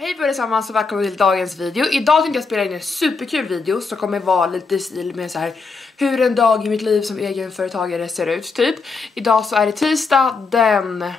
Hej på er allesammans och välkomna till dagens video. Idag tänkte jag spela in en superkul video som kommer vara lite i stil med så här hur en dag i mitt liv som egenföretagare ser ut typ. Idag så är det tisdag den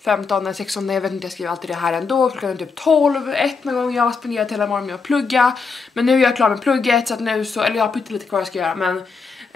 15, 16, jag vet inte, jag skriver alltid det här ändå. Klockan är typ 12, 1 någon gång. Jag har spenderat hela morgonen med att plugga. Men nu är jag klar med plugget så att nu så, eller jag har pyttelite kvar jag ska göra men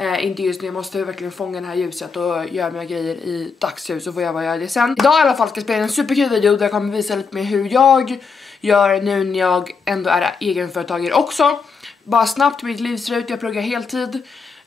Eh, inte just nu, jag måste verkligen fånga det här ljuset och göra mina grejer i dagsljus så får jag bara göra det sen. Idag i alla fall ska jag spela en superkul video där jag kommer visa lite mer hur jag gör nu när jag ändå är egenföretagare också. Bara snabbt mitt liv ser ut, jag pluggar heltid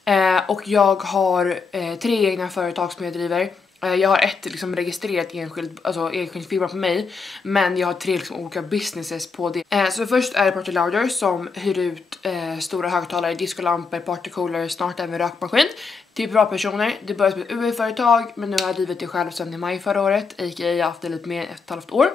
eh, och jag har eh, tre egna företag som jag driver. Eh, jag har ett liksom registrerat enskild, alltså enskild firma på mig men jag har tre liksom olika businesses på det. Eh, så först är det Party Louder som hyr ut eh, stora högtalare, discolampor, partycooler, snart även rökmaskin till privatpersoner. Det började som ett UF-företag men nu har jag drivit det själv sedan i maj förra året, a.k.a. jag har haft det lite mer än ett och ett halvt år.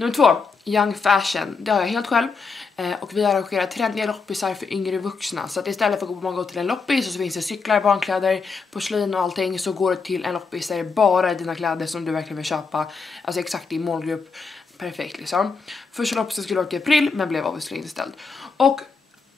Nummer två, Young Fashion. Det har jag helt själv. Eh, och vi arrangerar trendiga loppisar för yngre vuxna. Så att istället för att man går till en loppis så finns det cyklar, barnkläder, porslin och allting så går du till en loppis där det bara är dina kläder som du verkligen vill köpa. Alltså exakt din målgrupp. Perfekt liksom. Första loppisen skulle åka i april men blev obviously inställd. Och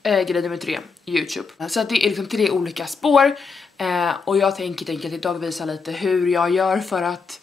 eh, grej nummer tre, Youtube. Så att det är liksom tre olika spår. Eh, och jag tänker enkelt idag visa lite hur jag gör för att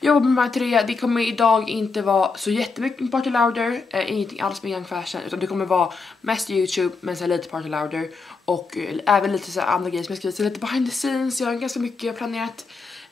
jobba med de här tre. Det kommer idag inte vara så jättemycket med Party Louder, eh, ingenting alls med Young Fashion utan det kommer vara mest Youtube men sen lite Party Louder och eh, även lite så andra grejer som jag ska visa, lite behind the scenes, jag har ganska mycket planerat.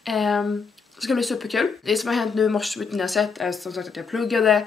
Eh, det ska bli superkul. Det som har hänt nu i morse som ni har sett är som sagt att jag pluggade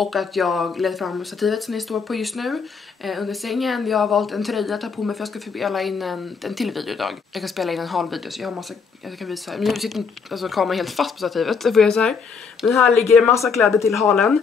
och att jag ledde fram stativet som ni står på just nu eh, under sängen. Jag har valt en tröja att ta på mig för jag ska spela in en, en till video idag. Jag kan spela in en halv video så jag har massa, jag kan visa. Nu sitter alltså, kameran helt fast på stativet, det får jag så här. Men här ligger en massa kläder till halen.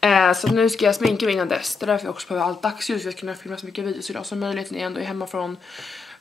Eh, så nu ska jag sminka mig innan dess. Det är därför jag också behöver allt dagsljus för att kunna filma så mycket videos idag som möjligt när jag ändå är hemma från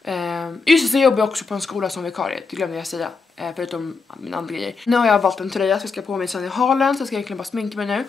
Eh, just det, så jobbar jag också på en skola som vikarie, det glömde jag säga. Eh, förutom mina andra grejer. Nu har jag valt en tröja som jag ska på mig sen i halen så jag ska egentligen bara sminka mig nu.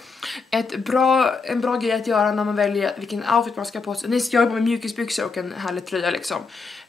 Ett bra, en bra grej att göra när man väljer vilken outfit man ska på sig. Jag har på mig mjukisbyxor och en härlig tröja liksom.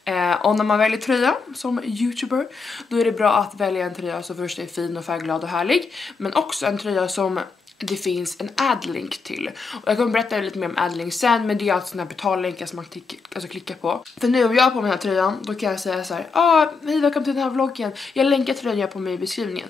Eh, och när man väljer tröja som youtuber då är det bra att välja en tröja som först är fin och färgglad och härlig. Men också en tröja som det finns en adlink till. Och jag kommer berätta lite mer om adlink sen men det är alltså sådana här betallänkar som man klick, alltså klickar på. För nu om jag har på mig den här tröjan då kan jag säga så här, ah, hej välkommen till den här vloggen. Jag länkar tröjan jag på mig i beskrivningen.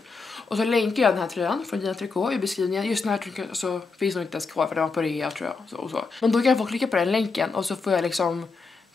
Och så länkar jag den här tröjan från Gina Tricot i beskrivningen. Just den här tröjan så finns nog inte ens kvar för den var på rea tror jag. Så, och så. Men då kan jag få klicka på den länken och så får jag liksom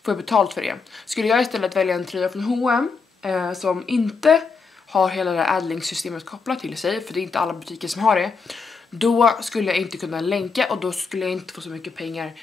får jag betalt för det. Skulle jag istället välja en tröja från H&M eh, som inte har hela det här adlink-systemet kopplat till sig för det är inte alla butiker som har det då skulle jag inte kunna länka och då skulle jag inte få så mycket pengar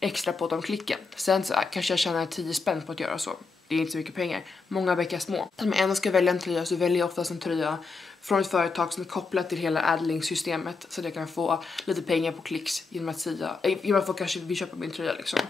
extra på de klicken. Sen så äh, kanske jag tjänar 10 spänn på att göra så. Det är inte så mycket pengar. Många bäckar små. Om jag ändå ska välja en tröja så väljer jag oftast en tröja från ett företag som är kopplat till hela adlink-systemet så att jag kan få lite pengar på klicks genom att säga, äh, genom att folk kanske vill köpa min tröja liksom.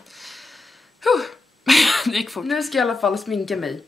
det gick fort. Nu ska jag i alla fall sminka mig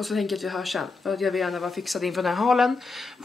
och så tänker jag att vi hörs sen. För att jag vill gärna vara fixad inför den här halen.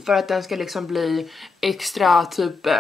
För att den ska liksom bli extra typ, eh,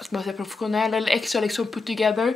ska man säga professionell eller extra liksom put together.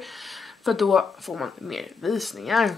För då får man mer visningar.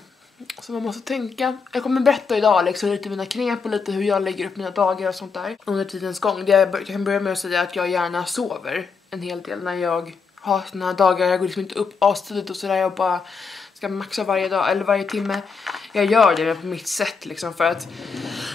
Så man måste tänka. Jag kommer berätta idag liksom lite mina knep och lite hur jag lägger upp mina dagar och sånt där under tidens gång. Jag kan börja med att säga att jag gärna sover en hel del när jag har såna här dagar. Jag går liksom inte upp astidigt och sådär. Jag bara ska maxa varje dag eller varje timme. Jag gör det på mitt sätt liksom för att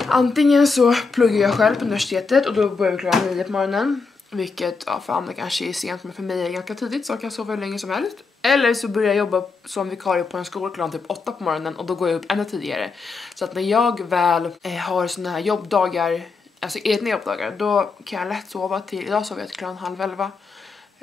antingen så pluggar jag själv på universitetet och då börjar vi klockan nio på morgonen. Vilket ja, för andra kanske är sent men för mig är det ganska tidigt så jag kan sova hur länge som helst. Eller så börjar jag jobba som vikarie på en skola klockan typ åtta på morgonen och då går jag upp ännu tidigare. Så att när jag väl eh, har såna här jobbdagar, alltså egna jobbdagar, då kan jag lätt sova till, idag sov jag till klockan halv elva.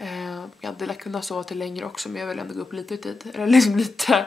Eh, jag hade lätt kunnat sova till längre också men jag vill ändå gå upp lite i tid. Eller liksom lite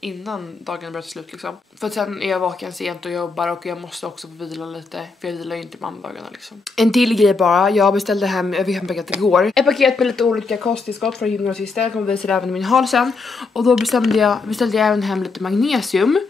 innan dagen börjar ta slut liksom. För sen är jag vaken sent och jobbar och jag måste också få vila lite för jag vilar ju inte mandagarna liksom. En till grej bara, jag beställde hem, jag fick hem paketet igår. Ett paket med lite olika kosttillskott från Junior jag kommer visa det även i min hal sen. Och då bestämde jag, beställde jag även hem lite magnesium.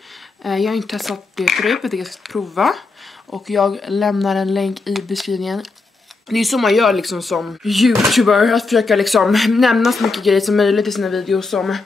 Eh, jag har inte testat det förut, men jag ska prova. Och jag lämnar en länk i beskrivningen det är så man gör liksom som youtuber, att försöka liksom nämna så mycket grejer som möjligt i sina videos som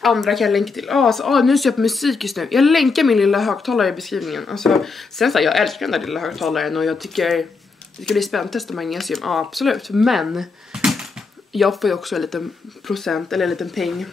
andra kan länka till. Ah, alltså, ah, nu ser jag på musik just nu. Jag länkar min lilla högtalare i beskrivningen. Alltså, sen så här, jag älskar den där lilla högtalaren och jag tycker det ska bli spännande att testa magnesium. Ja, ah, absolut. Men jag får ju också en liten procent eller en liten peng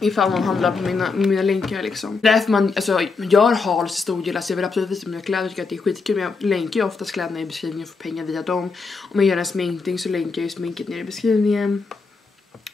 ifall man handlar på mina, mina länkar liksom. Det är Därför man alltså, gör i stor del, alltså jag vill absolut visa mina kläder, tycker att det är skitkul men jag länkar ju oftast kläderna i beskrivningen för pengar via dem. Om jag gör en sminkning så länkar jag ju sminket ner i beskrivningen.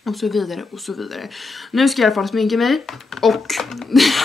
Och så vidare och så vidare. Nu ska jag i alla fall sminka mig och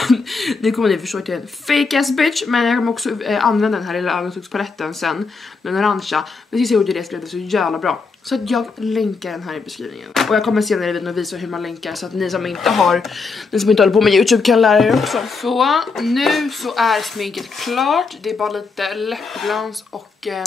nu kommer ni förstå att jag är en fake ass bitch men jag kommer också eh, använda den här lilla ögonskuggspaletten sen den orangea. Men sist jag gjorde det så blev det så jävla bra. Så att jag länkar den här i beskrivningen. Och jag kommer senare i videon visa hur man länkar så att ni som inte har, ni som inte håller på med youtube kan lära er också. Så nu så är sminket klart. Det är bara lite läppglans och eh,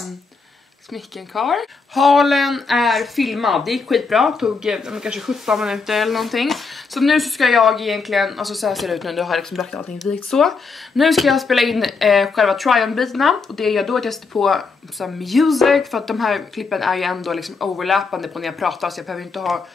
smyckenkarl. kvar. Halen är filmad, det gick skitbra, tog eh, kanske 17 minuter eller någonting. Så nu så ska jag egentligen, alltså så här ser det ut nu, nu har jag liksom lagt allting vikt så. Nu ska jag spela in eh, själva try-on-bitarna och det jag gör då att jag sätter på så music för att de här klippen är ju ändå liksom overlappande på när jag pratar så jag behöver inte ha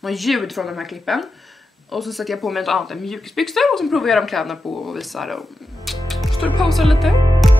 någon ljud från de här klippen. Och så sätter jag på mig något annat än mjukisbyxor och så provar jag de kläderna på och visar och står och posar lite.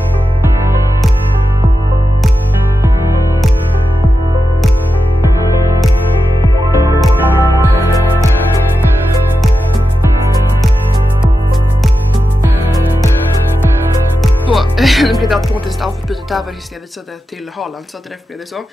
Blev det automatiskt outbytet där var det jag visade till Haaland så att därför blev det så.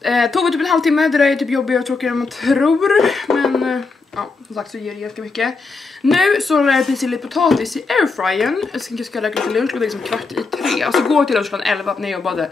Eh, tog typ en halvtimme, det där är typ jobbigare och tråkigare än man tror. Men eh, ja, som sagt så ger det ganska mycket. Nu så lär jag precis lite potatis i airfryern. Jag ska, ska lägga lite lunch, det är liksom kvart i tre. Alltså går till lunch klockan 11 när jag jobbade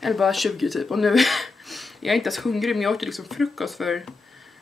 11.20 typ och nu jag är inte ens hungrig men jag åt liksom frukost för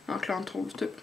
ja, klockan 12 typ.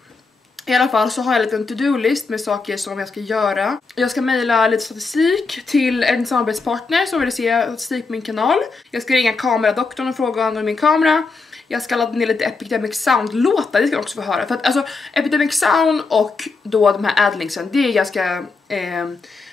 I alla fall så har jag en liten to-do-list med saker som jag ska göra. Jag ska mejla lite statistik till en samarbetspartner som vill se statistik på min kanal. Jag ska ringa kameradoktorn och fråga om min kamera. Jag ska ladda ner lite Epidemic Sound-låtar, det ska jag också få höra. För att alltså Epidemic Sound och då de här adlinksen, det är ganska eh,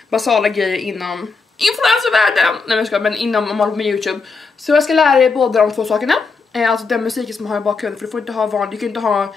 basala grejer inom influencervärlden. Nej men jag ska, men inom om man håller på med Youtube. Så jag ska lära er båda de två sakerna. Eh, alltså den musiken som man har i bakgrunden, för du får inte ha van, du kan inte ha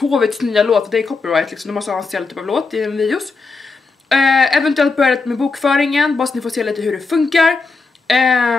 Hovets nya låt, det är copyright liksom, de måste ha en speciell typ av låt i en videos. Uh, eventuellt börja med bokföringen, bara så ni får se lite hur det funkar.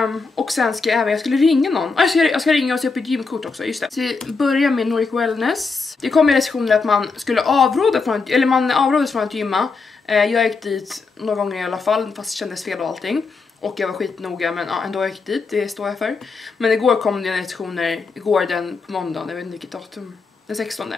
Um, och sen ska jag även, jag skulle ringa någon, ah, jag, ska, jag ska ringa och se upp ett gymkort också, just det. Så vi börjar med Nordic Wellness. Det kom i recensioner att man skulle avråda från, eller man avråddes från att gymma. Uh, jag gick dit några gånger i alla fall, fast det kändes fel och allting. Och jag var skitnoga men ja, ändå jag gick dit, det står jag för. Men igår kom det recensioner, igår den på måndagen, jag vet inte vilket datum den 16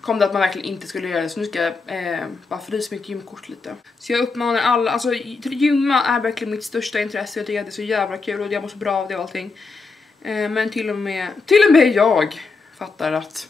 kom det att man verkligen inte skulle göra det så nu ska jag eh, bara frysa mitt gymkort lite. Så jag uppmanar alla, alltså gymma är verkligen mitt största intresse, jag tycker att det är så jävla kul och jag mår så bra av det och allting. Eh, men till och med, till och med jag fattar att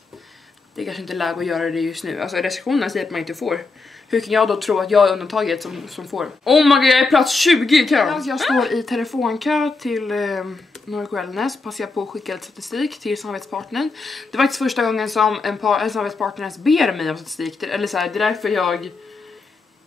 det kanske inte är läge att göra det just nu. Alltså restriktionerna säger att man inte får. Hur kan jag då tro att jag är undantaget som, som får? Oh my god, jag är plats 20 i kön! Jag står i telefonkö till eh, Nordic Wellness passar jag på att skicka lite statistik till samarbetspartnern. Det var faktiskt första gången som en, par, en samarbetspartner ens ber mig om statistik. Eller så här, det är därför jag...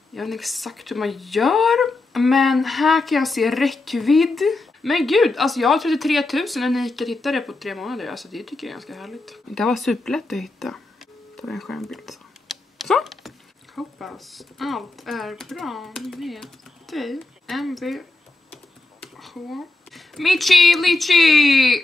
Jag vet inte exakt hur man gör. Men här kan jag se räckvidd. Men gud, alltså jag har 33 000 unika tittare på tre månader. Alltså det tycker jag är ganska härligt. Det var superlätt att hitta. Ta en skärmbild så. Så. Hoppas allt är bra med dig. MV H Michi Lichi!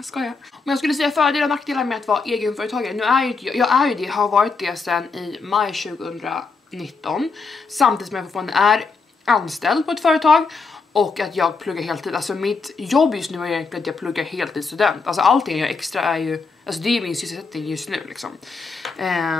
Skojar. Om jag skulle säga fördelar och nackdelar med att vara egenföretagare, nu är ju inte jag, jag är ju det, har varit det sedan i maj 2019. Samtidigt som jag fortfarande är anställd på ett företag och att jag pluggar heltid. Alltså mitt jobb just nu är egentligen att jag pluggar heltidsstudent. Alltså allting jag gör extra är ju, alltså det är min sysselsättning just nu liksom.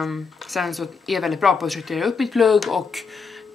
Um, sen så är jag väldigt bra på att strukturera upp mitt plugg och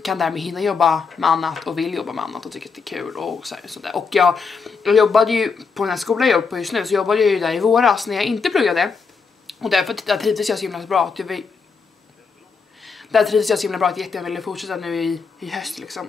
kan därmed hinna jobba med annat och vill jobba med annat och tycker att det är kul och så sådär. Och jag, jag jobbade ju på den här skolan jag jobbar på just nu så jobbade jag ju där i våras när jag inte pluggade. Och därför där trivdes jag så himla bra att jag vill där trivdes jag så himla bra att jag jättegärna ville fortsätta nu i, i höst liksom.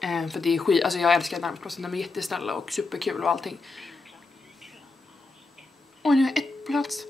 Eh, för det är skit, alltså jag älskar närmsplatsen, de är jättesnälla och superkul och allting. Oj, nu har jag ett plats.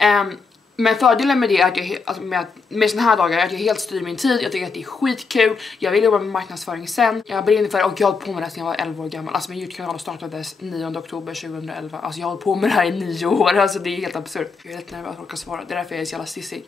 Um, men fördelen med det är att jag, alltså med, med såna här dagar är att jag helt styr min tid, jag tycker att det är skitkul, jag vill jobba med marknadsföring sen, jag brinner för det och jag har hållit på med det sedan jag var 11 år gammal, alltså min Youtube-kanal startades 9 oktober 2011, alltså jag har hållit på med det här i 9 år, alltså det är helt absurt. Jag är rätt nervös att orka svara, det är därför jag är så jävla stissig.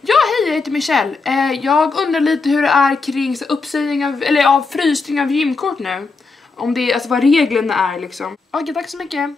Ja hej jag heter Michelle, eh, jag undrar lite hur det är kring så, uppsägning av, eller av frysning av gymkort nu. Om det, alltså vad reglerna är liksom. Okej tack så mycket.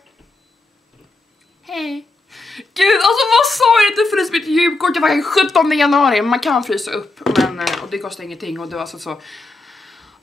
Hej. Gud, alltså vad sorgligt att frös mitt julkort, det var den 17 januari, man kan frysa upp men, eh, och det kostar ingenting. Och det var alltså så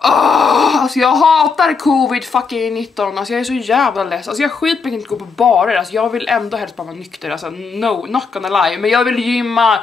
Oh, alltså jag hatar covid fucking 19, alltså jag är så jävla less, alltså jag skiter på att inte gå på barer, alltså jag vill ändå helst bara vara nykter, alltså no, not gonna lie, men jag vill gymma,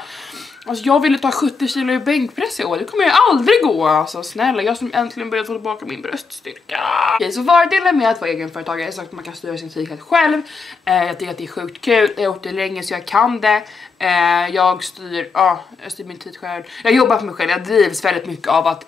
alltså jag ville ta 70 kilo i bänkpress i år, det kommer ju aldrig gå, alltså snälla, jag som äntligen börjat få tillbaka min bröststyrka. Okej, så fördelen med att vara egenföretagare är så att man kan styra sin tid helt själv, eh, jag tycker att det är sjukt kul, jag har gjort det länge så jag kan det, eh, jag styr, ja, ah, jag styr min tid själv, jag jobbar för mig själv, jag drivs väldigt mycket av att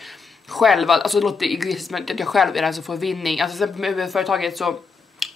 själv, alltså det låter egoistiskt men att jag själv är den som får vinning. Alltså till exempel med företaget så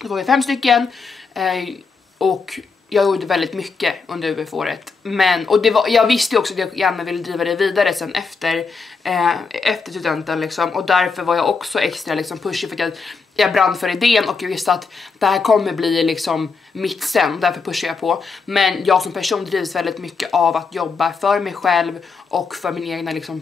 var vi fem stycken. Eh, och jag gjorde väldigt mycket under UF-året. Men, och det var, jag visste ju också att jag gärna ville driva det vidare sen efter, eh, efter studenten liksom. Och därför var jag också extra liksom pushig för att jag brann för idén och jag visste att det här kommer bli liksom mitt sen, därför pushar jag på. Men jag som person drivs väldigt mycket av att jobba för mig själv och för min egna liksom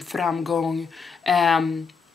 framgång. Eh,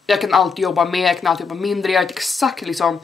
jag kan alltid jobba mer, jag kan alltid jobba mindre, jag är exakt liksom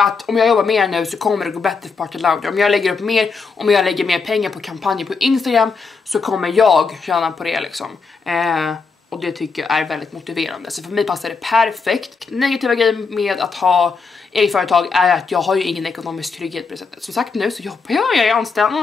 att om jag jobbar mer nu så kommer det gå bättre för Party Louder. Om jag lägger upp mer, om jag lägger mer pengar på kampanjer på Instagram så kommer jag tjäna på det liksom. Eh, och det tycker jag är väldigt motiverande. Så för mig passar det perfekt. Negativa grejen med att ha eget företag är att jag har ju ingen ekonomisk trygghet på det sättet. Som sagt nu så jobbar jag, jag är anställd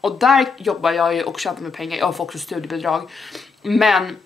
och där jobbar jag ju och tjänar med pengar. Jag får också studiebidrag. Men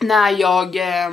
när jag eh,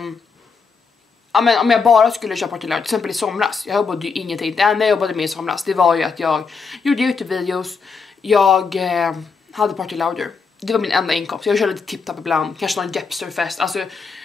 ja, men om jag bara skulle köpa till till exempel i somras, jag jobbade ju ingenting, det enda jag jobbade med i somras det var ju att jag gjorde Youtube-videos, jag eh, hade party louder. Det var min enda inkomst, jag körde lite tipptapp ibland, kanske någon Jepsterfest, alltså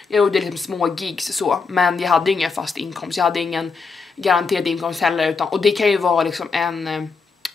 jag gjorde liksom små gigs så, men jag hade ingen fast inkomst, jag hade ingen garanterad inkomst heller utan, och det kan ju vara liksom en, eh,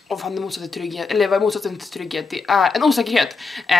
och fan det motsatte trygghet, eller vad är motsatsen till trygghet, det är en osäkerhet.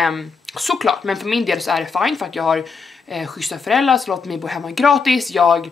Um, såklart, men för min del så är det fine för att jag har eh, schyssta föräldrar som låter mig bo hemma gratis. Jag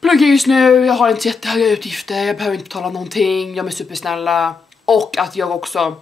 pluggar just nu, jag har inte jättehöga utgifter, jag behöver inte betala någonting, de är supersnälla. Och att jag också,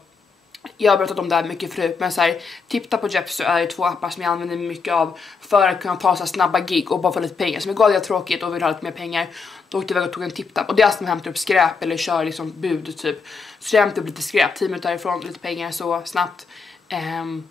jag har berättat om det här mycket förut, men såhär, TipTap och Jepso är två appar som jag använder mycket av för att kunna ta så snabba gig och bara få lite pengar. Så igår jag tråkigt och vill ha lite mer pengar, då åkte jag iväg och tog en TipTap och det är alltså när man hämtar upp skräp eller kör liksom bud typ. Så jag hämtar upp lite skräp, 10 minuter härifrån, lite pengar så snabbt. Um,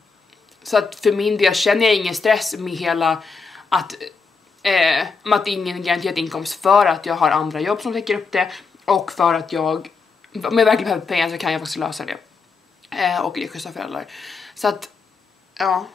så att för min del känner jag ingen stress med hela att, eh, med att det är ingen garanterad inkomst för att jag har andra jobb som täcker upp det och för att jag, om jag verkligen behöver pengar så kan jag faktiskt lösa det. Eh, och det är schyssta föräldrar. Så att, ja,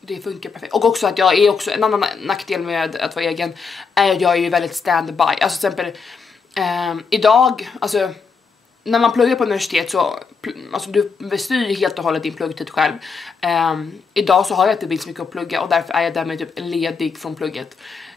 det funkar perfekt. Och också att jag är också, en annan nackdel med att vara egen är att jag är ju väldigt standby. Alltså till exempel, eh, idag, alltså när man pluggar på universitet så alltså du bestyr helt och hållet din pluggtid själv. Um, idag så har jag inte så mycket att plugga och därför är jag därmed typ ledig från plugget.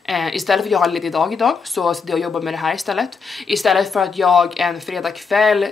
Uh, istället för att jag har en ledig dag idag så sitter jag och jobbar med det här istället. Istället för att jag en fredagkväll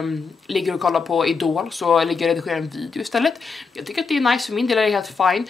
um, ligger och kollar på Idol så ligger jag och redigerar en video istället. Jag tycker att det är nice, för min del är det helt fine.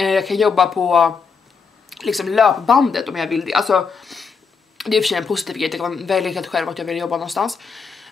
Uh, jag kan jobba på liksom löpbandet om jag vill det. Alltså, det är i och för sig en positiv grej, jag kan välja helt själv att jag vill jobba någonstans.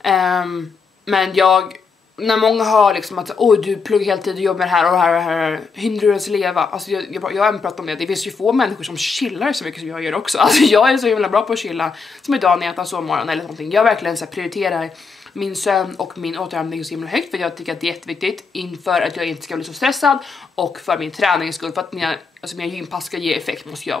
Um, men jag, när många hör liksom att oj du pluggar heltid och jobbar med det här och det här och det här, hinner du ens leva? Alltså jag, jag, jag har även pratat om det, det finns ju få människor som chillar så mycket som jag gör också. Alltså jag är så himla bra på att chilla, som idag när jag tar sovmorgon eller någonting. Jag verkligen så prioriterar min sömn och min återhämtning så himla högt för jag tycker att det är jätteviktigt inför att jag inte ska bli så stressad och för min tränings skull för att mina, alltså mina gympass ska ge effekt måste jag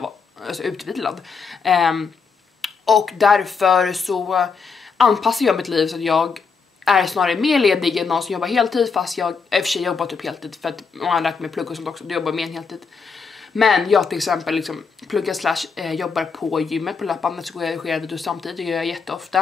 vara alltså, utvilad. Um, och därför så anpassar jag mitt liv så att jag är snarare mer ledig än någon som jobbar heltid fast jag i och för sig jobbar typ heltid för att man har lärt mig plugga och sånt också, då jobbar mer än heltid. Men jag till exempel liksom pluggar slash eh, jobbar på gymmet på löpbandet så går jag och redigerar videos samtidigt, det gör jag jätteofta.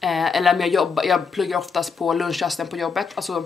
Eh, eller om jag jobbar, jag pluggar oftast på lunchrasten på jobbet, alltså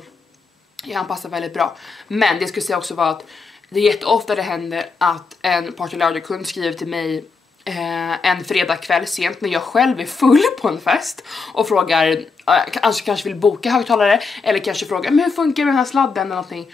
jag anpassar väldigt bra. Men det skulle säga också var att det är jätteofta det händer att en party kund skriver till mig eh, en fredagkväll sent när jag själv är full på en fest och frågar, eh, kanske, alltså kanske vill boka högtalare eller kanske frågar men hur funkar den här sladden eller någonting.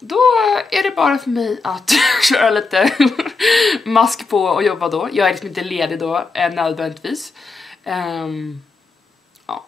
Då är det bara för mig att köra lite mask på och jobba då. Jag är liksom inte ledig då eh, nödvändigtvis. Um, ja,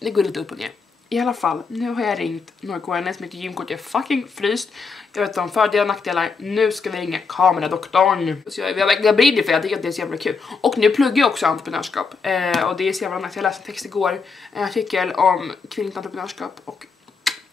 det går lite upp och ner. I alla fall, nu har jag ringt Norrkoreanes, mitt gymkort är fucking fryst. Jag vet om fördelar och nackdelar. Nu ska vi ringa kameradoktorn. Så jag, jag, jag brinner för jag tycker att det är så jävla kul. Och nu pluggar jag också entreprenörskap. Eh, och det är så jävla nice. Jag läste en text igår, en artikel om kvinnligt entreprenörskap och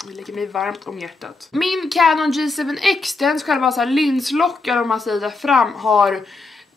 Det ligger mig varmt om hjärtat. Min Canon G7X, den själva så här linslockar om man säger fram, har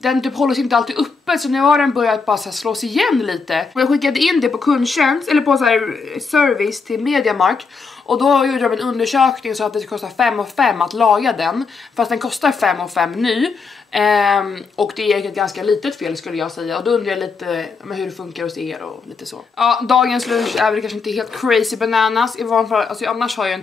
den typ håller sig inte alltid uppe så nu har den börjat bara så slås igen lite. Och jag skickade in det på kundtjänst, eller på så här eh, service till Mediamark och då gjorde de en undersökning så att det kostar 5 och 5 att laga den. Fast den kostar 5 och 5 ny. Um, och det är ett ganska litet fel skulle jag säga och då undrar jag lite hur det funkar hos er och lite så. Ja, dagens lunch är väl kanske inte helt crazy bananas i vanliga fall, alltså annars har jag en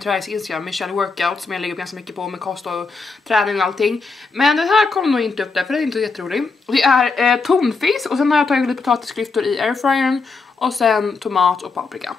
träningsinstagram Michelle Workout som jag lägger upp ganska mycket på med kost och träning och allting. Men den här kommer nog inte upp där för den är inte så jätterolig. Det är eh, tonfisk och sen har jag tagit lite potatisklyftor i airfryern och sen tomat och paprika.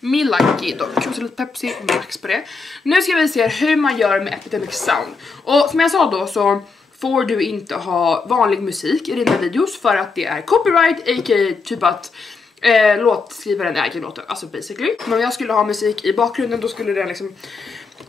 Milaki dock, och så lite Pepsi Max på det. Nu ska vi se hur man gör med Epidemic Sound. Och som jag sa då så får du inte ha vanlig musik i dina videos för att det är copyright, a.k.a. typ att eh, låtskrivaren äger låten, alltså basically. Men om jag skulle ha musik i bakgrunden då skulle den liksom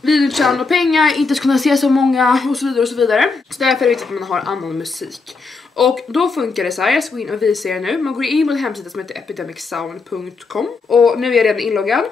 videon tjäna pengar, inte kunna se så många och så vidare och så vidare. Så därför är det viktigt att man har annan musik. Och då funkar det så här, jag ska gå in och visa er nu. Man går in på en hemsida som heter epidemicsound.com och nu är jag redan inloggad.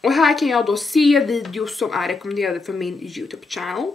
Och här kan jag då se videos som är rekommenderade för min Youtube channel.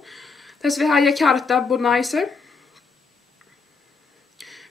Sen så vi här Jakarta Bonizer.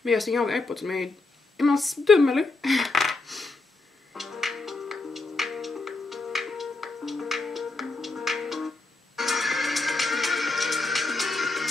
Men jag stänger av airpods, men är, är man dum eller?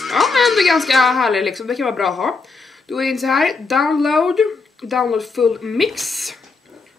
Ja men ändå ganska härlig liksom, det kan vara bra att ha. Då är det så här, download, download full mix,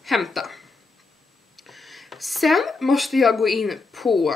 hämta. Sen måste jag gå in på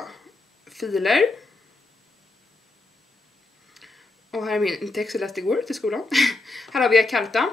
filer och här är min text jag läste igår till skolan. här har vi Jakarta.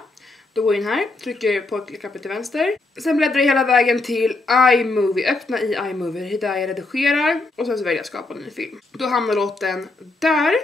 Då går jag in här, trycker på knappen till vänster. Sen bläddrar jag hela vägen till iMovie, öppna i iMovie det är där jag redigerar och sen så väljer jag skapa en ny film. Då hamnar låten där.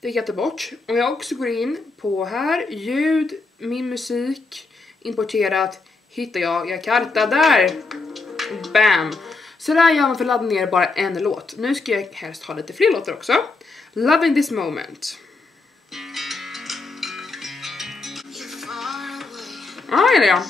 Det gick jag ta bort. Om jag också går in på här, ljud, min musik, importerat, hittar jag Jakarta där. Bam! Så där gör man för att ladda ner bara en låt. Nu ska jag helst ha lite fler låtar också. Loving this moment. Ja, är det ja.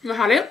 Vad härligt.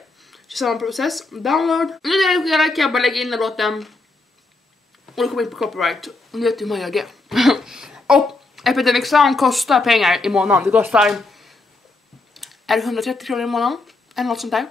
Samma process. Download. Nu när jag redigerar kan jag bara lägga in den låten. Och det kommer inte på copyright. Och ni vet hur man gör det. och Epidemic Sound kostar pengar i månaden. Det kostar... Är det 130 kronor i månaden? Eller något sånt där.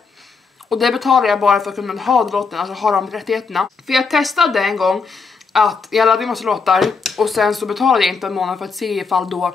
Och det betalar jag bara för att kunna ha låten, alltså ha de rättigheterna. För jag testade en gång att jag laddade en massa låtar och sen så betalade jag inte en månad för att se ifall då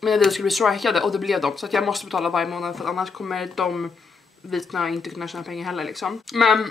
mina videos skulle bli strikade och det blev de. Så att jag måste betala varje månad för att annars kommer de vitna inte kunna tjäna pengar heller liksom. Men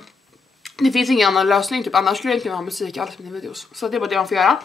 det finns ingen annan lösning typ, annars skulle jag inte kunna ha musik i alla mina videos. Så det är bara det man får göra.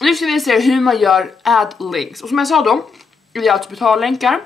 Nu ska vi se hur man gör ad links Och som jag sa då, vi har alltså betallänkar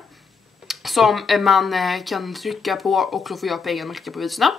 som man eh, kan trycka på och så får jag pengar när man klickar på videorna.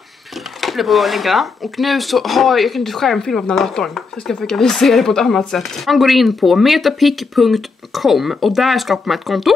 Eller på länkarna. Och nu så har jag, jag kan inte skärmfilma på den här datorn. Så jag ska försöka visa er det på ett annat sätt. Man går in på metapic.com och där skapar man ett konto.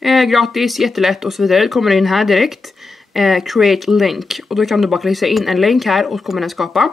Eh, gratis, jättelätt och så vidare. Du kommer in här direkt. Eh, create link och då kan du bara klicka in en länk här och så kommer den skapa.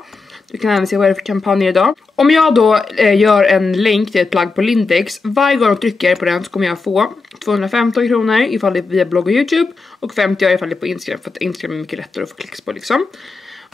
Du kan även se vad det är för kampanjer idag. Om jag då eh, gör en länk till ett plagg på Lindex, varje gång jag trycker på den så kommer jag få 215 kronor ifall det är via blogg och Youtube och 50 ifall det är på Instagram för att Instagram är mycket lättare att få klicks på liksom.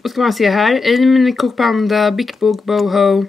Och ska man se här, Aim, Cookpanda, Big Book, Boho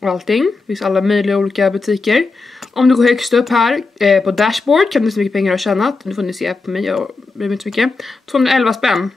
och allting. Det finns alla möjliga olika butiker. Om du går högst upp här eh, på dashboard kan du se hur mycket pengar du har tjänat. Nu får ni se på mig, jag bryr mig inte så mycket. 211 spänn.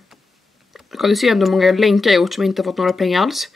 Då kan du se ändå hur många länkar jag gjort som inte har fått några pengar alls.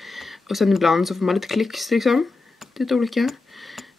Och sen ibland så får man lite klicks liksom. Lite olika.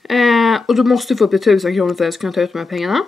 Eh, och du måste få upp till 1000 kronor för att kunna ta ut de här pengarna.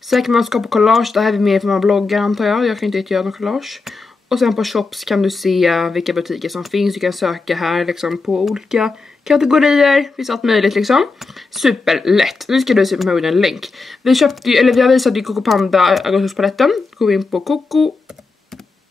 Sen kan man skapa collage, det här är mer för man bloggar antar jag. Jag kan inte göra någon collage. Och sen på shops kan du se vilka butiker som finns. Du kan söka här liksom på olika kategorier. Finns allt möjligt liksom. Superlätt. Nu ska du se på en länk. Vi köpte ju, eller vi har visat ju Coco Panda eh, Augustus-paletten. Går vi in på Coco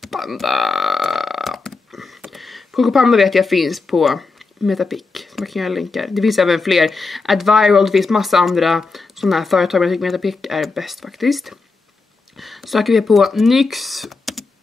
Panda. Coco Panda vet jag finns på Metapic. Man kan göra länkar. Det finns även fler. Adviral, det finns massa andra sådana här företag. Men jag tycker Metapic är bäst faktiskt. Söker vi på NYX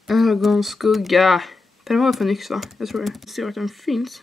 ögonskugga. Den var för NYX va? Jag tror det. Jag ser att den finns.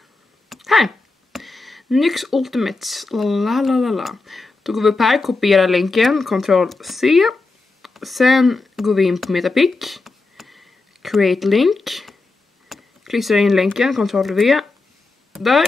Här! NYX Ultimates. La la la la. Då går vi upp här, kopierar länken, Ctrl C. Sen går vi in på Metapic. Create link. Klistrar in länken, Ctrl V. Där,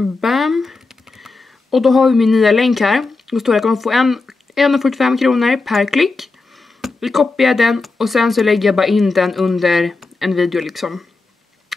bam. Och då har vi min nya länk här. Då står det att man får 1,45 kronor per klick. Vi kopierar den och sen så lägger jag bara in den under en video liksom.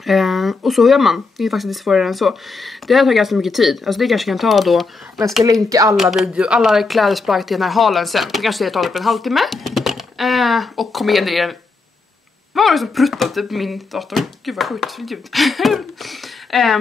Eh, och så gör man. Det är faktiskt inte svårare än så. Det här tar ganska mycket tid. Alltså det kanske kan ta då, om jag ska länka alla video, alla klädesplagg till den här halen sen. Det kanske det tar typ en halvtimme. Eh, och kommer generera vad var det som pruttade typ min dator? Gud vad sjukt ljud. eh,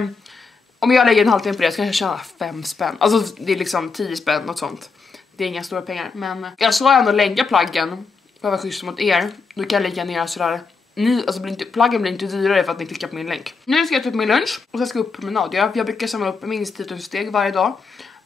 om jag lägger en halvtimme på det så kanske jag tjänar fem spänn. Alltså det är liksom 10 spänn, något sånt. Det är inga stora pengar. Men jag ska ändå länka plaggen för att vara schysst mot er. Då kan jag lägga ner sådär ni, alltså blir inte, plaggen blir inte dyrare för att ni klickar på min länk. Nu ska jag ta upp min lunch och sen ska jag upp promenad. Jag, jag brukar samla upp minst 10 000 steg varje dag.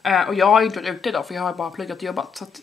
Eh, och jag har inte varit ute idag för jag har bara pluggat och jobbat. Så att...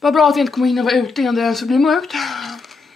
Vad bra att jag inte kommer hinna vara ute innan det ens blir mörkt.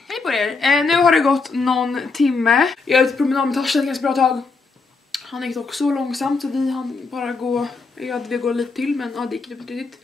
Hej på er! Eh, nu har det gått någon timme. Jag är ute promenad med Tarzan ett ganska bra tag. Han gick också långsamt så vi hann bara gå, jag hade velat gå lite till men ja, det gick inte riktigt.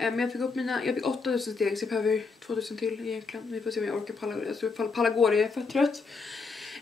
Eh, men jag fick upp mina, jag fick 8000 steg så jag behöver 2000 till egentligen. Vi får se om jag orkar palla, jag tror jag palla går, jag är för trött.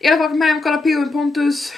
I alla fall kom hem och kollade PO med Pontus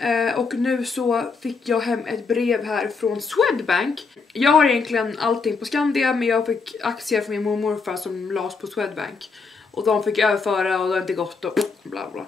eh, och nu så fick jag hem ett brev här från Swedbank. Jag har egentligen allting på Skandia men jag fick aktier från min mormor och morfar som lades på Swedbank. Och de fick överföra och det har inte gått och bla bla.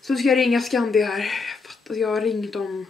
Så ska jag ringa Skandia här. Jag fattar, alltså, jag har ringt dem.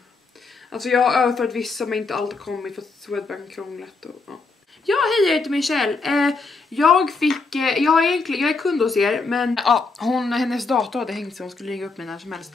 Alltså jag har överfört vissa men inte allt har kommit för att Swedbank krånglat och ja. Ja, hej jag heter Michelle. Eh, jag fick, eh, jag har egentligen, jag är kund hos er men ja, hon, hennes dator hade hängt så hon skulle ringa upp mig när som helst.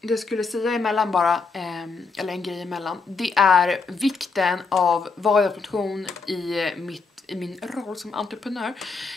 Det skulle säga emellan bara, eh, eller en grej emellan, det är vikten av variation i eh, mitt i min roll som entreprenör.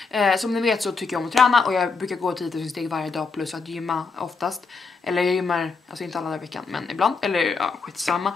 Eh, som ni vet så tycker jag om att träna och jag brukar gå 10 000 steg varje dag plus att gymma oftast. Eller jag gymmar, alltså inte alla dagar i veckan men ibland, eller ja skitsamma.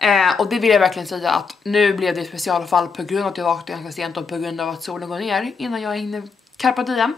Eh, och det vill jag verkligen säga att nu blev det ett specialfall på grund av att jag vaknade ganska sent och på grund av att solen går ner innan jag hinner carpa diem.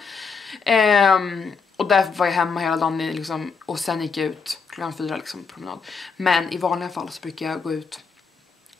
Eh, och därför var jag hemma hela dagen liksom, och sen gick jag ut klockan fyra liksom promenad. Men i vanliga fall så brukar jag gå ut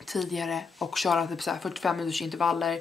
tidigare och köra typ så 45 minuters intervaller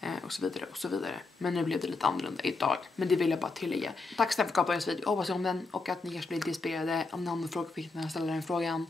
eh, och så vidare och så vidare. Men nu blev det lite annorlunda idag. Men det vill jag bara tillägga. Tack snälla för att dagens video. Hoppas om den och att ni kanske blir inspirerade. Om ni har någon fråga fick ni ställa den frågan.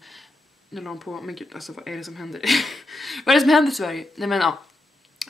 Nu la hon på, men gud alltså vad är det som händer? vad är det som händer i Sverige? Nej men ja.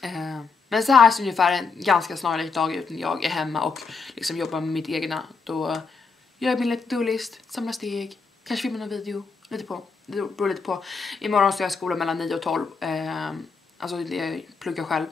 Eh, men så här ser ungefär en ganska snarlik dag ut när jag är hemma och liksom jobbar med mitt egna. Då gör jag min lite do-list, samlar steg, kanske filmar någon video, lite på. Det beror lite på. Imorgon så har jag skola mellan 9 och 12. Eh, alltså jag pluggar själv.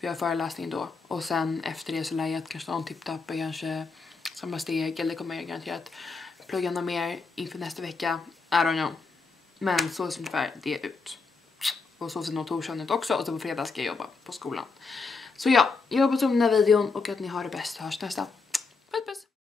Vi har föreläsning då. Och sen efter det så lär jag kanske ta en tipptapp och kanske samla steg. Eller kommer jag garanterat plugga något mer inför nästa vecka. I don't know. Men så ser ungefär det ut. Och så ser nog torsdagen ut också. Och så på fredag ska jag jobba på skolan. Så ja, jag hoppas om den här videon och att ni har det bäst. Hörs nästa. Puss puss!